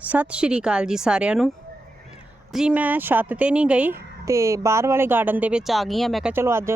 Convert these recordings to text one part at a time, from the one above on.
ਸਤਿ ਸ਼੍ਰੀ ਅਕਾਲ ਜੀ ਸਾਰਿਆਂ ਨੂੰ। ਜੀ ਮੈਂ ਛੱਤ ਤੇ ਨਹੀਂ ਗਈ ਤੇ ਬਾਹਰ ਵਾਲੇ ਗਾਰਡਨ ਦੇ ਵਿੱਚ ਆ ਗਈ ਆ ਮੈਂ ਕਿਹਾ ਚਲੋ ਅੱਜ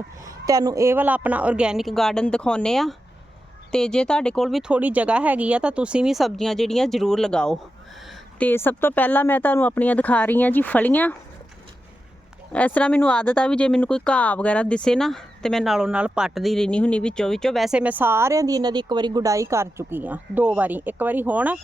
ਤੁਹਾਨੂੰ ਇਹ ਵਾਲਾ ਆਪਣਾ ਆਰਗੈਨਿਕ ਗਾਰਡਨ ਦਿਖਾਉਨੇ ਆ ਤੇ ਜੇ ਤੁਹਾਡੇ ਕੋਲ ਵੀ ਥੋੜੀ ਜਗ੍ਹਾ ਹੈਗੀ ਆ ਤਾਂ ਤੁਸੀਂ ਵੀ ਸਬਜ਼ੀਆਂ ਜਿਹੜੀਆਂ ਜ਼ਰੂਰ ਲਗਾਓ। ਤੇ ਸਭ ਤੋਂ ਪਹਿਲਾਂ ਮੈਂ ਤੁਹਾਨੂੰ ਆਪਣੀਆਂ ਦਿਖਾ ਰਹੀ ਆ ਜੀ ਫਲੀਆਂ। ਇਸ ਤਰ੍ਹਾਂ ਮੈਨੂੰ ਆਦਤ ਆ ਵੀ ਜੇ ਮੈਨੂੰ ਕੋਈ ਘਾਹ ਵਗੈਰਾ ਦਿਸੇ ਨਾ ਤੇ ਮੈਂ ਨਾਲੋਂ ਨਾਲ ਪੱਟਦੀ ਰਹਿਣੀ ਹੁੰਨੀ ਵਿੱਚੋਂ ਵਿੱਚੋਂ ਵੈਸੇ ਮੈਂ ਸਾਰਿਆਂ ਦੀ ਇਹਨਾਂ ਦੀ ਇੱਕ ਵਾਰੀ ਗੁਡਾਈ ਕਰ ਚੁੱਕੀ ਆ ਦੋ ਵਾਰੀ। ਇੱਕ ਵਾਰੀ ਹੁਣ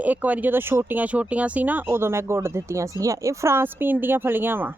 ਤੇ ਇੱਕ ਵਾਰੀ ਜਦੋਂ ਛੋਟੀਆਂ ਛੋਟੀਆਂ ਸੀ ਨਾ, ਉਦੋਂ ਮੈਂ ਗੁੱਡ ਦਿੱਤੀਆਂ ਸੀਗੀਆਂ। ਇਹ ਫਰਾਂਸ ਪੀਨ ਦੀਆਂ ਫਲੀਆਂ ਵਾ।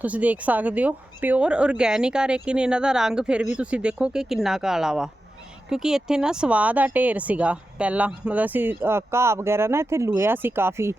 ਤੁਸੀਂ ਦੇਖ ਸਕਦੇ ਹੋ, ਪਿਓਰ ਆਰਗੈਨਿਕ ਆ, ਲੇਕਿਨ ਇਹਨਾਂ ਦਾ ਰੰਗ ਫਿਰ ਵੀ ਤੁਸੀਂ ਦੇਖੋ ਕਿ ਕਿੰਨਾ ਕਾਲਾ ਵਾ। ਕਿਉਂਕਿ ਇੱਥੇ ਨਾ ਸਵਾਹ ਦਾ ਢੇਰ ਸੀਗਾ ਪਹਿਲਾਂ। ਮਤਲਬ ਅਸੀਂ ਘਾਹ ਵਗੈਰਾ ਨਾ ਇੱਥੇ ਲੁਇਆ ਸੀ ਕਾਫੀ।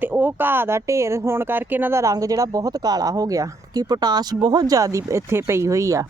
ਤੇ ਉਹ ਘਾਹ ਦਾ ਢੇਰ ਹੋਣ ਕਰਕੇ ਇਹਨਾਂ ਦਾ ਰੰਗ ਜਿਹੜਾ ਬਹੁਤ ਕਾਲਾ ਹੋ ਗਿਆ, ਕਿ ਪੋਟਾਸ਼ ਬਹੁਤ ਜ਼ਿਆਦਾ ਇੱਥੇ ਪਈ ਹੋਈ ਆ।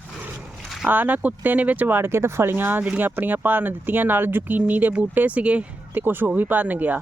ਆ ਨਾ ਕੁੱਤੇ ਨੇ ਵਿੱਚ ਵੜ ਕੇ ਤੇ ਫਲੀਆਂ ਜਿਹੜੀਆਂ ਆਪਣੀਆਂ ਭਰਨ ਦਿੱਤੀਆਂ, ਨਾਲ ਜ਼ੁਕੀਨੀ ਦੇ ਬੂਟੇ ਸੀਗੇ ਤੇ ਕੁਝ ਉਹ ਵੀ ਭੰਨ ਗਿਆ।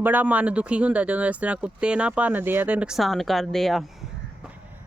ਬੜਾ ਮਨ ਦੁਖੀ ਹੁੰਦਾ ਜਦੋਂ ਇਸ ਤਰ੍ਹਾਂ ਕੁੱਤੇ ਨਾ ਭੰਨਦੇ ਆ ਤੇ ਨੁਕਸਾਨ ਕਰਦੇ ਆ।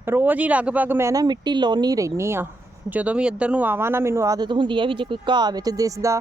ਰੋਜ਼ ਹੀ ਲਗਭਗ ਮੈਂ ਨਾ ਮਿੱਟੀ ਲਾਉਣੀ ਰਹਿਨੀ ਆ। ਜਦੋਂ ਵੀ ਇੱਧਰ ਨੂੰ ਆਵਾਂ ਨਾ ਮੈਨੂੰ ਆਦਤ ਹੁੰਦੀ ਆ ਵੀ ਜੇ ਕੋਈ ਘਾਹ ਵਿੱਚ ਦਿਸਦਾ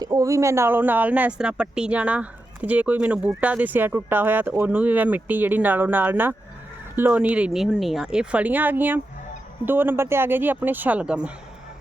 ਤੇ ਉਹ ਵੀ ਮੈਂ ਨਾਲੋਂ ਨਾਲ ਨਾ ਇਸ ਤਰ੍ਹਾਂ ਪੱਟੀ ਜਾਣਾ ਤੇ ਜੇ ਕੋਈ ਮੈਨੂੰ ਬੂਟਾ ਦਿਸਿਆ, ਟੁੱਟਾ ਹੋਇਆ ਤਾਂ ਉਹਨੂੰ ਵੀ ਮੈਂ ਮਿੱਟੀ ਜਿਹੜੀ ਨਾਲੋਂ ਨਾਲ ਨਾ ਲਾਉਣੀ ਰਹਿਨੀ ਹੁੰਨੀ ਆ। ਇਹ ਫਲੀਆਂ ਆ ਗਈਆਂ। ਦੋ ਨੰਬਰ ਤੇ ਆ ਗਏ ਜੀ ਆਪਣੇ ਸ਼ਲਗਮ।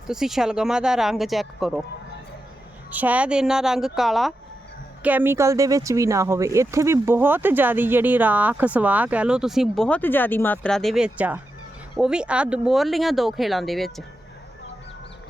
ਤੁਸੀਂ ਸ਼ਲਗਮਾਂ ਦਾ ਰੰਗ ਚੈੱਕ ਕਰੋ। ਸ਼ਾਇਦ ਇਹਨਾਂ ਰੰਗ ਕਾਲਾ ਕੈਮੀਕਲ ਦੇ ਵਿੱਚ ਵੀ ਨਾ ਹੋਵੇ। ਇੱਥੇ ਵੀ ਬਹੁਤ ਜ਼ਿਆਦੀ ਜਿਹੜੀ ਰਾਖ ਸਵਾਹ ਕਹਿ ਲਓ ਤੁਸੀਂ, ਬਹੁਤ ਜ਼ਿਆਦੀ ਮਾਤਰਾ ਦੇ ਵਿੱਚ ਆ। ਉਹ ਵੀ ਆ ਬੋਰਲੀਆਂ ਦੋ ਖੇਲਾਂ ਦੇ ਵਿੱਚ।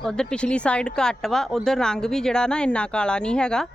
ਉਧਰ ਪਿਛਲੀ ਸਾਈਡ ਘੱਟ ਵਾ, ਉਧਰ ਰੰਗ ਵੀ ਜਿਹੜਾ ਨਾ ਇੰਨਾ ਕਾਲਾ ਨਹੀਂ ਹੈਗਾ।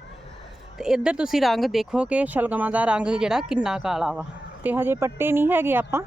ਤੇ ਇੱਧਰ ਤੁਸੀਂ ਰੰਗ ਦੇਖੋ ਕਿ ਸ਼ਲਗਮਾਂ ਦਾ ਰੰਗ ਜਿਹੜਾ ਕਿੰਨਾ ਕਾਲਾ ਵਾ। ਤੇ ਹਜੇ ਪੱਟੇ ਨਹੀਂ ਹੈਗੇ ਆਪਾਂ।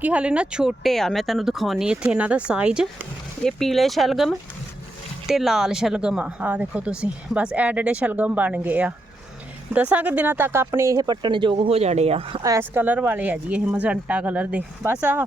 ਕਿ ਹਾਲੇ ਨਾ ਛੋਟੇ ਆ, ਮੈਂ ਤੁਹਾਨੂੰ ਦਿਖਾਉਣੀ ਇੱਥੇ ਇਹਨਾਂ ਦਾ ਸਾਈਜ਼ ਇਹ ਪੀਲੇ ਸ਼ਲਗਮ ਤੇ ਲਾਲ ਸ਼ਲਗਮ ਆ। ਆ ਦੇਖੋ ਤੁਸੀਂ, ਬਸ ਐਡ ਸ਼ਲਗਮ ਬਣ ਗਏ ਆ। ਦਸਾਂ ਕੁ ਦਿਨਾਂ ਤੱਕ ਆਪਣੇ ਇਹ ਪੱਟਣ ਯੋਗ ਹੋ ਜਾਣੇ ਆ। ਐਸ ਕਲਰ ਵਾਲੇ ਆ ਜੀ, ਇਹ ਮਜੰਟਾ ਕਲਰ ਦੇ। ਬਸ ਆ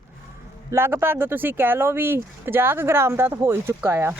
ਲਗਭਗ ਤੁਸੀਂ ਕਹਿ ਲਓ ਵੀ 50 ਕੁ ਗ੍ਰਾਮ ਦਾ ਤਾਂ ਹੋ ਹੀ ਚੁੱਕਾ ਆ।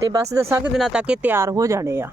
ਤੇ ਬਸ ਦਸਾਂ ਕੁ ਦਿਨਾਂ ਤੱਕ ਇਹ ਤਿਆਰ ਹੋ ਜਾਣੇ ਆ।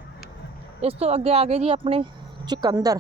ਇਸ ਤੋਂ ਅੱਗੇ ਆ ਗਏ ਜੀ ਆਪਣੇ ਚੁਕੰਦਰ।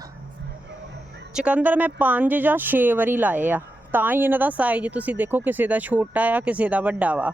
ਚੁਕੰਦਰ ਮੈਂ 5 ਜਾਂ 6 ਵਾਰੀ ਲਾਏ ਆ। ਤਾਂ ਹੀ ਇਹਨਾਂ ਦਾ ਸਾਈਜ਼ ਤੁਸੀਂ ਦੇਖੋ ਕਿਸੇ ਦਾ ਛੋਟਾ ਆ, ਕਿਸੇ ਦਾ ਵੱਡਾ ਵਾ।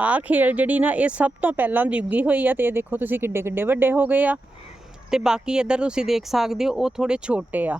ਆਹ ਖੇਲ ਜਿਹੜੀ ਨਾ, ਇਹ ਸਭ ਤੋਂ ਪਹਿਲਾਂ ਦੀ ਉੱਗੀ ਹੋਈ ਆ ਤੇ ਇਹ ਦੇਖੋ ਤੁਸੀਂ ਕਿੱਡੇ ਕਿੱਡੇ ਵੱਡੇ ਹੋ ਗਏ ਆ। ਤੇ ਬਾਕੀ ਇੱਧਰ ਤੁਸੀਂ ਦੇਖ ਸਕਦੇ ਹੋ, ਉਹ ਥੋੜੇ ਛੋਟੇ ਆ,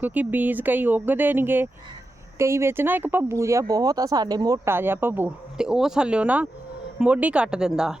ਕਿਉਂਕਿ ਬੀਜ ਕਈ ਉੱਗਦੇ ਨਹੀਂਗੇ ਕਈ ਵਿੱਚ ਨਾ ਇੱਕ ਭੱਬੂ ਜਿਹਾ ਬਹੁਤ ਆ, ਸਾਡੇ ਮੋਟਾ ਜਿਹਾ ਭੱਬੂ, ਤੇ ਉਹ ਥੱਲਿਓ ਨਾ ਮੋਢੀ ਕੱਟ ਦਿੰਦਾ।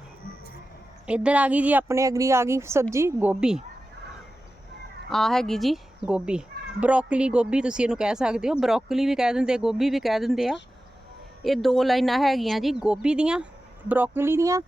ਇੱਧਰ ਆ ਗਈ ਜੀ, ਆਪਣੇ ਅਗਲੀ ਆ ਗਈ ਸਬਜੀ, ਗੋਭੀ। ਆ ਹੈਗੀ ਜੀ, ਗੋਭੀ। ਬਰੋਕਲੀ ਗੋਭੀ ਤੁਸੀਂ ਇਹਨੂੰ ਕਹਿ ਸਕਦੇ ਹੋ। ਬਰੋਕਲੀ ਵੀ ਕਹਿ ਦਿੰਦੇ ਗੋਭੀ ਵੀ ਕਹਿ ਦਿੰਦੇ ਆ। ਇਹ ਦੋ ਲਾਈਨਾਂ ਹੈਗੀਆਂ ਜੀ, ਗੋਭੀ ਦੀਆਂ, ਬਰੋਕਲੀ ਦੀਆਂ,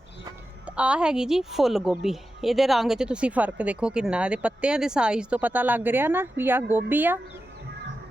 ਆ ਹੈਗੀ ਜੀ ਫੁੱਲ ਗੋਭੀ। ਇਹਦੇ ਰੰਗ 'ਚ ਤੁਸੀਂ ਫ਼ਰਕ ਦੇਖੋ ਕਿੰਨਾ, ਇਹਦੇ ਪੱਤਿਆਂ ਦੇ ਸਾਈਜ਼ ਤੋਂ ਪਤਾ ਲੱਗ ਰਿਹਾ ਨਾ ਵੀ ਆ ਗੋਭੀ ਆ,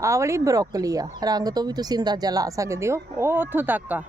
ਆਹ ਵਾਲੀ ਬਰੋਕਲੀ ਆ। ਰੰਗ ਤੋਂ ਵੀ ਤੁਸੀਂ ਅੰਦਾਜ਼ਾ ਲਾ ਸਕਦੇ ਹੋ, ਉਹ ਉੱਥੋਂ ਤੱਕ ਆ।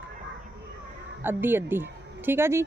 ਅੱਧੀ ਅੱਧੀ, ਠੀਕ ਆ ਜੀ।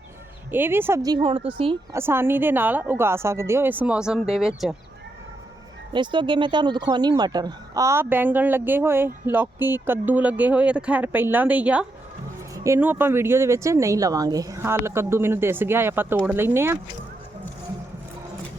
ਇਹ ਵੀ ਸਬਜ਼ੀ ਹੁਣ ਤੁਸੀਂ ਆਸਾਨੀ ਦੇ ਨਾਲ ਉਗਾ ਸਕਦੇ ਹੋ ਇਸ ਮੌਸਮ ਦੇ ਵਿੱਚ। ਇਸ ਤੋਂ ਅੱਗੇ ਮੈਂ ਤੁਹਾਨੂੰ ਦਿਖਾਉਣੀ ਮਟਰ। ਆ ਬੈਂਗਣ ਲੱਗੇ ਹੋਏ, ਲੌਕੀ, ਕੱਦੂ ਲੱਗੇ ਹੋਏ, ਇਹ ਤਾਂ ਖੈਰ ਪਹਿਲਾਂ ਦੇ ਹੀ ਆ। ਇਹਨੂੰ ਆਪਾਂ ਵੀਡੀਓ ਦੇ ਵਿੱਚ ਨਹੀਂ ਲਵਾਂਗੇ। ਹਾਲ ਕੱਦੂ ਮੈਨੂੰ ਦਿਸ ਗਿਆ ਆਪਾਂ ਤੋੜ ਲੈਨੇ ਆ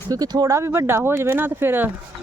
ਕਿਉਂਕਿ ਥੋੜਾ ਵੀ ਵੱਡਾ ਹੋ ਜਾਵੇ ਨਾ, ਤਾਂ ਫਿਰ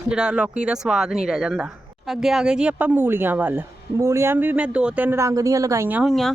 ਜਿਹੜਾ ਲੌਕੀ ਦਾ ਸਵਾਦ ਨਹੀਂ ਰਹਿ ਜਾਂਦਾ। ਅੱਗੇ ਆ ਗਏ ਜੀ ਆਪਾਂ ਮੂਲੀਆਂ ਵੱਲ। ਮੂਲੀਆਂ ਵੀ ਮੈਂ ਦੋ ਤਿੰਨ ਰੰਗ ਦੀਆਂ ਲਗਾਈਆਂ ਹੋਈਆਂ।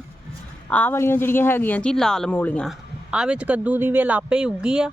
ਆਹ ਵਾਲੀਆਂ ਜਿਹੜੀਆਂ ਹੈਗੀਆਂ ਜੀ, ਲਾਲ ਮੂਲੀਆਂ। ਆ ਵਿੱਚ ਕੱਦੂ ਦੀ ਵੇਲ ਲਾਪੇ ਹੀ ਉੱਗੀ ਆ।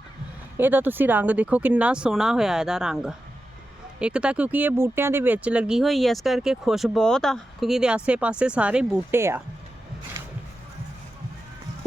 ਇਹਦਾ ਤੁਸੀਂ ਰੰਗ ਦੇਖੋ ਕਿੰਨਾ ਸੋਹਣਾ ਹੋਇਆ ਇਹਦਾ ਰੰਗ। ਇੱਕ ਤਾਂ ਕਿਉਂਕਿ ਇਹ ਬੂਟਿਆਂ ਦੇ ਵਿੱਚ ਲੱਗੀ ਹੋਈ ਐ ਇਸ ਕਰਕੇ ਖੁਸ਼ ਬਹੁਤ ਆ, ਕਿਉਂਕਿ ਇਹਦੇ ਆਸੇ-ਪਾਸੇ ਸਾਰੇ ਬੂਟੇ ਆ।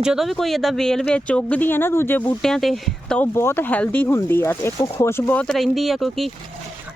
ਜਦੋਂ ਵੀ ਕੋਈ ਇਦਾਂ ਵੇਲ ਵਿੱਚ ਉੱਗਦੀ ਹੈ ਨਾ ਦੂਜੇ ਬੂਟਿਆਂ ਤੇ, ਤਾਂ ਉਹ ਬਹੁਤ ਹੈਲਦੀ ਹੁੰਦੀ ਆ ਤੇ ਇੱਕ ਉਹ ਖੁਸ਼ ਬਹੁਤ ਰਹਿੰਦੀ ਆ, ਕਿਉਂਕਿ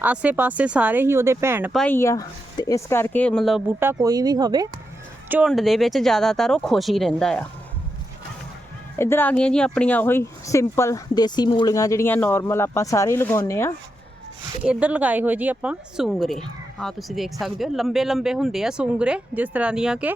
ਆਸੇ-ਪਾਸੇ ਸਾਰੇ ਹੀ ਉਹਦੇ ਭੈਣ ਭਾਈ ਆ, ਤੇ ਇਸ ਕਰਕੇ ਮਤਲਬ ਬੂਟਾ ਕੋਈ ਵੀ ਹੋਵੇ, ਝੁੰਡ ਦੇ ਵਿੱਚ ਜ਼ਿਆਦਾਤਰ ਉਹ ਖੁਸ਼ ਹੀ ਰਹਿੰਦਾ ਆ। ਇੱਧਰ ਆ ਗਈਆਂ ਜੀ ਆਪਣੀਆਂ ਉਹੀ ਸਿੰਪਲ ਦੇਸੀ ਮੂਲੀਆਂ ਜਿਹੜੀਆਂ ਨਾਰਮਲ ਆਪਾਂ ਸਾਰੇ ਲਗਾਉਂਦੇ ਆ। ਤੇ ਇੱਧਰ ਲਗਾਏ ਹੋਏ ਜੀ ਆਪਾਂ ਸੂੰਗਰੇ। ਆ ਤੁਸੀਂ ਦੇਖ ਸਕਦੇ ਹੋ, ਲੰਬੇ ਲੰਬੇ ਹੁੰਦੇ ਆ ਸੂੰਗਰੇ, ਜਿਸ ਤਰ੍ਹਾਂ ਦੀਆਂ ਕਿ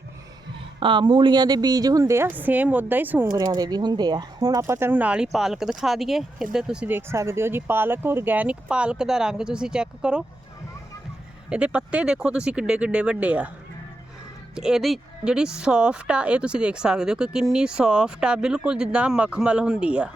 ਮੂਲੀਆਂ ਦੇ ਬੀਜ ਹੁੰਦੇ ਆ ਸੇਮ ਉਦਾਂ ਹੀ ਸੂੰਗਰਿਆਂ ਦੇ ਵੀ ਹੁੰਦੇ ਆ। ਹੁਣ ਆਪਾਂ ਤੁਹਾਨੂੰ ਨਾਲ ਹੀ ਪਾਲਕ ਦਿਖਾ ਦਈਏ। ਇੱਧਰ ਤੁਸੀਂ ਦੇਖ ਸਕਦੇ ਹੋ ਜੀ, ਪਾਲਕ ਆਰਗੈਨਿਕ ਪਾਲਕ ਦਾ ਰੰਗ ਤੁਸੀਂ ਚੈੱਕ ਕਰੋ। ਇਹਦੇ ਪੱਤੇ ਦੇਖੋ ਤੁਸੀਂ ਕਿੱਡੇ ਕਿੱਡੇ ਵੱਡੇ ਆ। ਤੇ ਇਹਦੀ ਜਿਹੜੀ ਸੌਫਟ ਆ, ਇਹ ਤੁਸੀਂ ਦੇਖ ਸਕਦੇ ਹੋ ਕਿ ਕਿੰਨੀ ਸੌਫਟ ਆ, ਬਿਲਕੁਲ ਜਿੱਦਾਂ ਮਖਮਲ ਹੁੰਦੀ ਆ।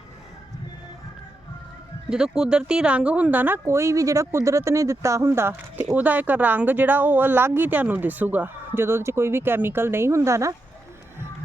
ਜਦੋਂ ਕੁਦਰਤੀ ਰੰਗ ਹੁੰਦਾ ਨਾ, ਕੋਈ ਵੀ ਜਿਹੜਾ ਕੁਦਰਤ ਨੇ ਦਿੱਤਾ ਹੁੰਦਾ ਤੇ ਉਹਦਾ ਇੱਕ ਰੰਗ ਜਿਹੜਾ ਉਹ ਅਲੱਗ ਹੀ ਤੁਹਾਨੂੰ ਦਿਸੂਗਾ। ਜਦੋਂ ਉਹਦੇ 'ਚ ਕੋਈ ਵੀ ਕੈਮੀਕਲ ਨਹੀਂ ਹੁੰਦਾ ਨਾ,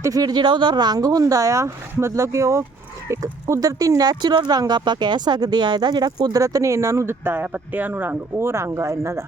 ਤੇ ਫਿਰ ਜਿਹੜਾ ਉਹਦਾ ਰੰਗ ਹੁੰਦਾ ਆ, ਮਤਲਬ ਕਿ ਉਹ ਇੱਕ ਕੁਦਰਤੀ ਨੈਚੁਰਲ ਰੰਗ ਆਪਾਂ ਕਹਿ ਸਕਦੇ ਆ ਇਹਦਾ, ਜਿਹੜਾ ਕੁਦਰਤ ਨੇ ਇਹਨਾਂ ਨੂੰ ਦਿੱਤਾ ਆ, ਪੱਤਿਆਂ ਨੂੰ ਰੰਗ, ਉਹ ਰੰਗ ਆ ਇਹਨਾਂ ਦਾ।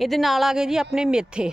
ਇਹਦੇ ਨਾਲ ਆ ਗਏ ਜੀ ਆਪਣੇ ਮੇਥੇ।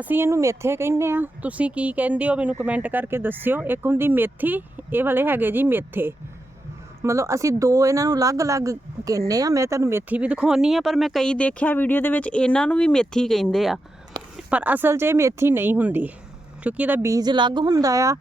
ਅਸੀਂ ਇਹਨੂੰ ਮੇਥੇ ਕਹਿੰਦੇ ਆ। ਤੁਸੀਂ ਕੀ ਕਹਿੰਦੇ ਹੋ? ਮੈਨੂੰ ਕਮੈਂਟ ਕਰਕੇ ਦੱਸਿਓ। ਇੱਕ ਹੁੰਦੀ ਮੇਥੀ ਇਹ ਵਾਲੇ ਹੈਗੇ ਜੀ ਮੇਥੇ। ਮਤਲਬ ਅਸੀਂ ਦੋ ਇਹਨਾਂ ਨੂੰ ਅਲੱਗ-ਅਲੱਗ ਕਹਿੰਦੇ ਆ, ਮੈਂ ਤੁਹਾਨੂੰ ਮੇਥੀ ਵੀ ਦਿਖਾਉਣੀ ਆ, ਪਰ ਮੈਂ ਕਈ ਦੇਖਿਆ ਵੀਡੀਓ ਦੇ ਵਿੱਚ ਇਹਨਾਂ ਨੂੰ ਵੀ ਮੇਥੀ ਕਹਿੰਦੇ ਆ। ਪਰ ਅਸਲ 'ਚ ਇਹ ਮੇਥੀ ਨਹੀਂ ਹੁੰਦੀ, ਕਿਉਂਕਿ ਇਹਦਾ ਬੀਜ ਅਲੱਗ ਹੁੰਦਾ ਆ,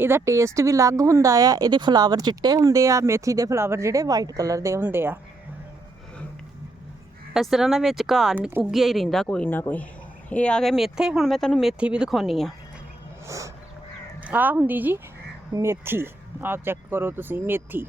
ਇਹਦਾ ਟੇਸਟ ਵੀ ਅਲੱਗ ਹੁੰਦਾ ਆ, ਇਹਦੇ ਫਲਾਵਰ ਚਿੱਟੇ ਹੁੰਦੇ ਆ, ਮੇਥੀ ਦੇ ਫਲਾਵਰ ਜਿਹੜੇ ਵਾਈਟ ਕਲਰ ਦੇ ਹੁੰਦੇ ਆ। ਇਸ ਤਰ੍ਹਾਂ ਨਾ ਵਿੱਚ ਘਾਹ ਉੱਗਿਆ ਹੀ ਰਹਿੰਦਾ ਕੋਈ ਨਾ ਕੋਈ। ਇਹ ਆ ਗਏ ਮੇਥੇ, ਹੁਣ ਮੈਂ ਤੁਹਾਨੂੰ ਮੇਥੀ ਵੀ ਦਿਖਾਉਣੀ ਆ। ਆ ਹੁੰਦੀ ਜੀ ਮੇਥੀ। ਆਪ ਚੈੱਕ ਕਰੋ ਤੁਸੀਂ, ਮੇਥੀ।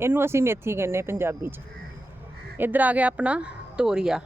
ਇਹਨੂੰ ਅਸੀਂ ਮੇਥੀ ਕਹਿੰਦੇ ਪੰਜਾਬੀ 'ਚ। ਇੱਧਰ ਆ ਗਿਆ ਆਪਣਾ ਤੋਰੀਆ,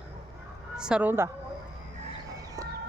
ਸਰੋਂ ਦਾ।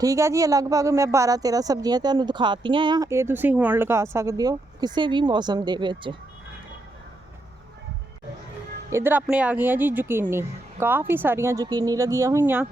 ਠੀਕ ਹੈ ਜੀ, ਇਹ ਲਗਭਗ ਮੈਂ 12 13 ਸਬਜ਼ੀਆਂ ਤੁਹਾਨੂੰ ਦਿਖਾਤੀਆਂ ਆ। ਇਹ ਤੁਸੀਂ ਹੁਣ ਲਗਾ ਸਕਦੇ ਹੋ ਕਿਸੇ ਵੀ ਮੌਸਮ ਦੇ ਵਿੱਚ। ਇੱਧਰ ਆਪਣੇ ਆ ਗਈਆਂ ਜੀ ਜ਼ੁਕੀਨੀ। ਕਾਫੀ ਸਾਰੀਆਂ ਜ਼ੁਕੀਨੀ ਲੱਗੀਆਂ ਹੋਈਆਂ।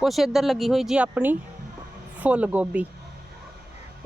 ਕੁਛ ਇੱਧਰ ਲੱਗੀ ਹੋਈ ਜੀ ਆਪਣੀ ਫੁੱਲ ਗੋਭੀ।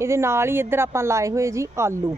ਇਹਦੇ ਨਾਲ ਹੀ ਇੱਧਰ ਆਪਾਂ ਲਾਏ ਹੋਏ ਜੀ ਆਲੂ।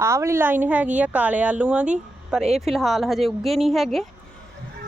ਆਹ ਵਾਲੀ ਲਾਈਨ ਹੈਗੀ ਆ ਕਾਲੇ ਆਲੂਆਂ ਦੀ, ਪਰ ਇਹ ਫਿਲਹਾਲ ਹਜੇ ਉੱਗੇ ਨਹੀਂ ਹੈਗੇ।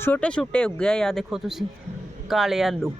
ਛੋਟੇ ਛੋਟੇ ਉੱਗੇ ਆ ਦੇਖੋ ਤੁਸੀਂ, ਕਾਲੇ ਆਲੂ।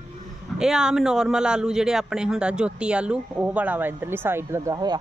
ਇਹ ਆਮ ਨਾਰਮਲ ਆਲੂ ਜਿਹੜੇ ਆਪਣੇ ਹੁੰਦਾ, ਜੋਤੀ ਆਲੂ, ਉਹ ਵਾਲਾ ਵਾ, ਇੱਧਰਲੀ ਸਾਈਡ ਲੱਗਾ ਹੋਇਆ।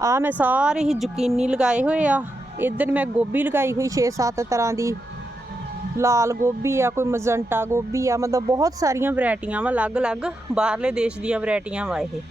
ਆ ਮੈਂ ਸਾਰੇ ਹੀ ਜ਼ੁਕੀਨੀ ਲਗਾਏ ਹੋਏ ਆ, ਇੱਧਰ ਮੈਂ ਗੋਭੀ ਲਗਾਈ ਹੋਈ 6-7 ਤਰ੍ਹਾਂ ਦੀ। ਲਾਲ ਗੋਭੀ ਆ, ਕੋਈ ਮਜੰਟਾ ਗੋਭੀ ਆ, ਮਤਲਬ ਬਹੁਤ ਸਾਰੀਆਂ ਵੈਰਾਈਟੀਆਂ ਵਾ, ਅਲੱਗ-ਅਲੱਗ, ਬਾਹਰਲੇ ਦੇਸ਼ ਦੀਆਂ ਵੈਰਾਈਟੀਆਂ ਵਾ ਇਹ।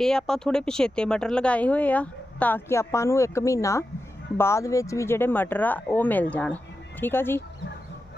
ਇਹ ਆਪਾਂ ਥੋੜੇ ਪਿਛੇਤੇ ਮਟਰ ਲਗਾਏ ਹੋਏ ਆ ਤਾਂ ਕਿ ਆਪਾਂ ਨੂੰ 1 ਮਹੀਨਾ ਬਾਅਦ ਵਿੱਚ ਵੀ ਜਿਹੜੇ ਮਟਰ ਆ, ਉਹ ਮਿਲ ਜਾਣ। ਠੀਕ ਆ ਜੀ?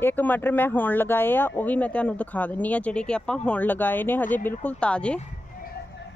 ਇੱਕ ਮਟਰ ਮੈਂ ਹੁਣ ਲਗਾਏ ਆ, ਉਹ ਵੀ ਮੈਂ ਤੁਹਾਨੂੰ ਦਿਖਾ ਦਿੰਨੀ ਆ, ਜਿਹੜੇ ਕਿ ਆਪਾਂ ਹੁਣ ਲਗਾਏ ਨੇ, ਹਜੇ ਬਿਲਕੁਲ ਤਾਜ਼ੇ।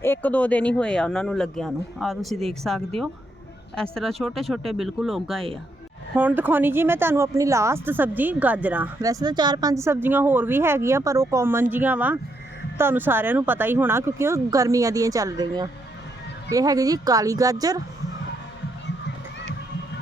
ਇੱਕ ਦੋ ਦਿਨ ਹੀ ਹੋਏ ਆ ਉਹਨਾਂ ਨੂੰ ਲੱਗਿਆਂ ਨੂੰ। ਆ ਤੁਸੀਂ ਦੇਖ ਸਕਦੇ ਹੋ, ਇਸ ਤਰ੍ਹਾਂ ਛੋਟੇ ਛੋਟੇ ਬਿਲਕੁਲ ਉੱਗ ਆਏ ਆ। ਹੁਣ ਦਿਖਾਉਣੀ ਜੀ ਮੈਂ ਤੁਹਾਨੂੰ ਆਪਣੀ ਲਾਸਟ ਸਬਜ਼ੀ, ਗਾਜਰਾਂ। ਵੈਸੇ ਤਾਂ ਚਾਰ ਪੰਜ ਸਬਜ਼ੀਆਂ ਹੋਰ ਵੀ ਹੈਗੀਆਂ, ਪਰ ਉਹ ਕਾਮਨ ਜੀਆਂ ਵਾ। ਤੁਹਾਨੂੰ ਸਾਰਿਆਂ ਨੂੰ ਪਤਾ ਹੀ ਹੋਣਾ ਕਿਉਂਕਿ ਉਹ ਗਰਮੀਆਂ ਦੀਆਂ ਚੱਲ ਰਹੀਆਂ। ਇਹ ਹੈਗੀ ਜੀ ਕਾਲੀ ਗਾਜਰ।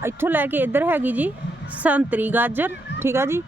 ਇੱਥੋਂ ਲੈ ਕੇ ਇੱਧਰ ਹੈਗੀ ਜੀ ਸੰਤਰੀ ਗਾਜਰ, ਠੀਕ ਆ ਜੀ?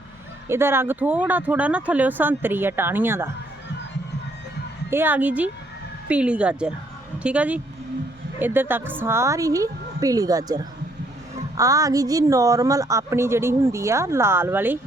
ਇਹਦਾ ਰੰਗ ਥੋੜਾ ਥੋੜਾ ਨਾ ਥੱਲੇੋਂ ਸੰਤਰੀ ਆ ਟਾਹਣੀਆਂ ਦਾ। ਇਹ ਆ ਗਈ ਜੀ ਪੀਲੀ ਗਾਜਰ, ਠੀਕ ਆ ਜੀ? ਇੱਧਰ ਤੱਕ ਸਾਰੀ ਹੀ ਪੀਲੀ ਗਾਜਰ। ਆ ਆ ਗਈ ਜੀ ਨਾਰਮਲ ਆਪਣੀ ਜਿਹੜੀ ਹੁੰਦੀ ਆ ਲਾਲ ਵਾਲੀ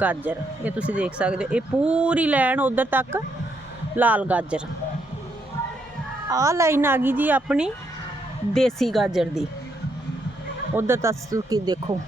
ਗਾਜਰ। ਇਹ ਤੁਸੀਂ ਦੇਖ ਸਕਦੇ ਹੋ, ਇਹ ਪੂਰੀ ਲੈਣ ਉਧਰ ਤੱਕ। ਲਾਲ ਗਾਜਰ। ਆ ਲਾਈਨ ਆ ਗਈ ਜੀ ਆਪਣੀ ਦੇਸੀ ਗਾਜਰ ਦੀ। ਉਧਰ ਤਾਂ ਤੁਸੀਂ ਦੇਖੋ।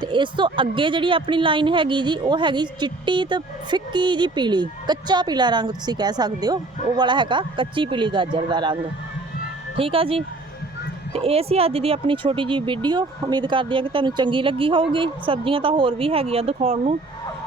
ਤੇ ਇਸ ਤੋਂ ਅੱਗੇ ਜਿਹੜੀ ਆਪਣੀ ਲਾਈਨ ਹੈਗੀ ਜੀ, ਉਹ ਹੈਗੀ ਚਿੱਟੀ ਤੇ ਫਿੱਕੀ ਜੀ ਪੀਲੀ। ਕੱਚਾ ਪੀਲਾ ਰੰਗ ਤੁਸੀਂ ਕਹਿ ਸਕਦੇ ਹੋ। ਉਹ ਵਾਲਾ ਹੈਗਾ ਕੱਚੀ ਪੀਲੀ ਗਾਜਰ ਦਾ ਰੰਗ। ਠੀਕ ਆ ਜੀ? ਤੇ ਇਹ ਸੀ ਅੱਜ ਦੀ ਆਪਣੀ ਛੋਟੀ ਜੀ ਵੀਡੀਓ। ਉਮੀਦ ਕਰਦੀ ਹਾਂ ਕਿ ਤੁਹਾਨੂੰ ਚੰਗੀ ਲੱਗੀ ਹੋਊਗੀ। ਸਬਜ਼ੀਆਂ ਤਾਂ ਹੋਰ ਵੀ ਹੈਗੀਆਂ ਦਿਖਾਉਣ ਨੂੰ।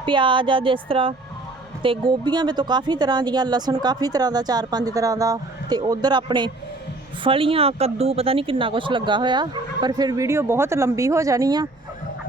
ਪਿਆਜ਼ ਆ ਜਿਸ ਤਰ੍ਹਾਂ। ਤੇ ਗੋਭੀਆਂ ਮੇ ਤੋਂ ਕਾਫੀ ਤਰ੍ਹਾਂ ਦੀਆਂ, ਲਸਣ ਕਾਫੀ ਤਰ੍ਹਾਂ ਦਾ, ਚਾਰ ਪੰਜ ਤਰ੍ਹਾਂ ਦਾ ਤੇ ਉਧਰ ਆਪਣੇ ਫਲੀਆਂ, ਕੱਦੂ, ਪਤਾ ਨਹੀਂ ਕਿੰਨਾ ਕੁਝ ਲੱਗਾ ਹੋਇਆ, ਪਰ ਫਿਰ ਵੀਡੀਓ ਬਹੁਤ ਲੰਬੀ ਹੋ ਜਾਣੀ ਆ।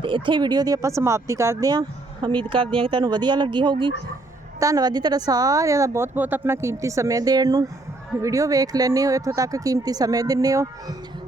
ਤੇ ਇੱਥੇ ਵੀਡੀਓ ਦੀ ਆਪਾਂ ਸਮਾਪਤੀ ਕਰਦੇ ਹਾਂ ਉਮੀਦ ਕਰਦੇ ਹਾਂ ਕਿ ਤੁਹਾਨੂੰ ਵਧੀਆ ਲੱਗੀ ਹੋਊਗੀ। ਧੰਨਵਾਦ ਜੀ ਤੁਹਾਡਾ ਸਾਰਿਆਂ ਦਾ ਬਹੁਤ ਬਹੁਤ ਆਪਣਾ ਕੀਮਤੀ ਸਮੇਂ ਦੇਣ ਨੂੰ। ਵੀਡੀਓ ਵੇਖ ਲੈਂਦੇ ਹੋ, ਇੱਥੋਂ ਤੱਕ ਕੀਮਤੀ ਸਮੇਂ ਦਿੰਦੇ ਹੋ।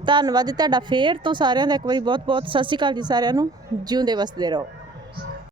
ਧੰਨਵਾਦ ਜੀ ਤੁਹਾਡਾ ਫੇਰ ਤੋਂ ਸਾਰਿਆਂ ਦਾ ਇੱਕ ਵਾਰੀ ਬਹੁਤ ਬਹੁਤ ਸਤਿ ਸ਼੍ਰੀ ਅਕਾਲ ਜੀ ਸਾਰਿਆਂ ਨੂੰ। ਜਿਉਂਦੇ ਵਸਦੇ ਰਹੋ।